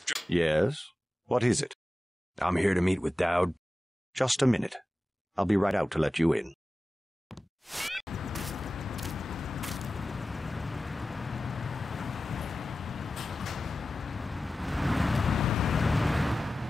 I've just... Yes? What is it? I'm here to meet with Dowd. Just a minute. I'll be right out to let you in.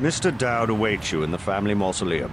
Mr. Dowd awaits you in the family mausoleum.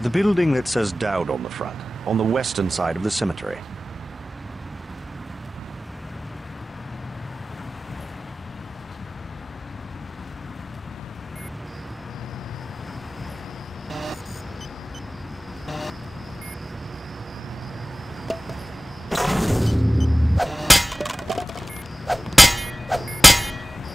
The building that says Dowd on the front, on the western side of the cemetery.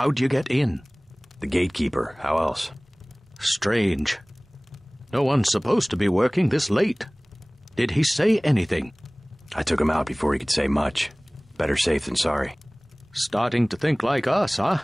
How'd you get in? The gatekeeper. How else? Strange. No one's supposed to be working this late. Did he say anything? I took him out before he could say much. Better safe than sorry. Starting to think like us, huh?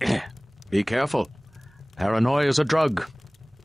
be careful. Paranoia is a drug.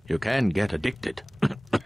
You can get addicted. I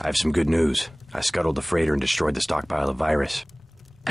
have some good news. I scuttled the freighter and destroyed the stockpile of virus.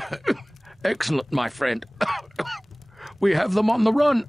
Excellent, my friend. We have them on the run.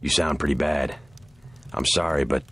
you sound pretty bad. I'm sorry, but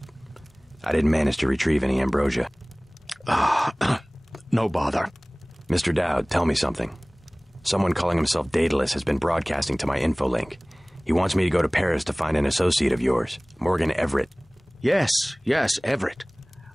I didn't manage to retrieve any ambrosia. no bother. Mr. Dowd, tell me something. Someone calling himself Daedalus has been broadcasting to my infolink. He wants me to go to Paris to find an associate of yours, Morgan Everett. Yes, yes, Everett.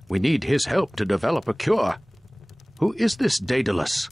We need his help to develop a cure. Who is this Daedalus?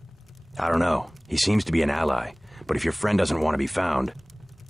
I don't know. He seems to be an ally, but if your friend doesn't want to be found.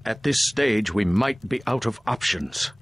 At this stage, we might be out of options.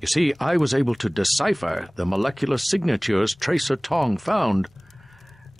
You see, I was able to decipher the molecular signatures Tracer Tong found,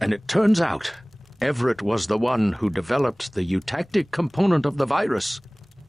and it turns out Everett was the one who developed the eutactic component of the virus.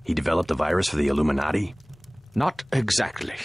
He developed the virus for the Illuminati? Not exactly.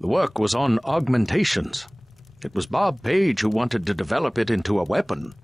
The work was on augmentations. It was Bob Page who wanted to develop it into a weapon.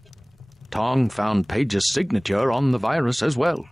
Tong found Page's signature on the virus as well.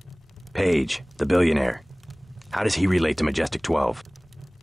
Page, the billionaire. How does he relate to Majestic 12?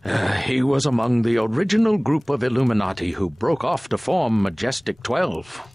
Uh, he was among the original group of Illuminati who broke off to form Majestic 12.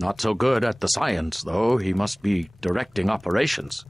Not so good at the science, though. He must be directing operations.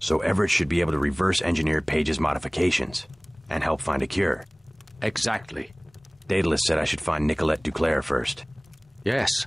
So Everett should be able to reverse engineer Page's modifications and help find a cure. Exactly. Daedalus said I should find Nicolette Duclair first. Yes.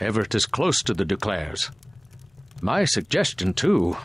Everett is close to the Duclairs. My suggestion, too.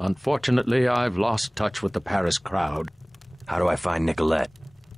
Unfortunately, I've lost touch with the Paris crowd. How do I find Nicolette?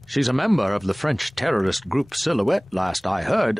She's a member of the French terrorist group Silhouette, last I heard.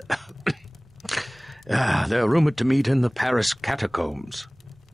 ah, they're rumored to meet in the Paris catacombs.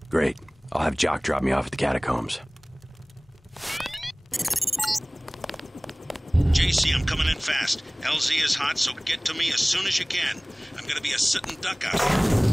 Great. I'll have Jock drop me off at the catacombs. JC, I'm coming in fast. LZ is hot, so get to me as soon as you can. I'm gonna be a sitting duck out here.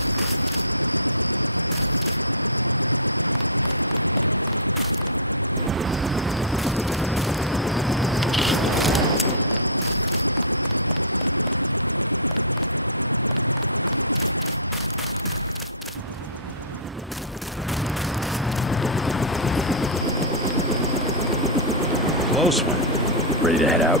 Close one. Ready to head out?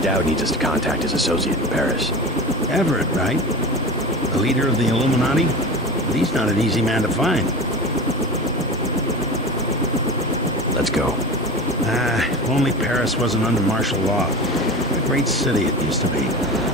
Dowd needs us to contact his associate in Paris. Everett, right? The leader of the Illuminati? But he's not an easy man to find. Let's go. Ah, only Paris wasn't under martial law. A great city it used to be.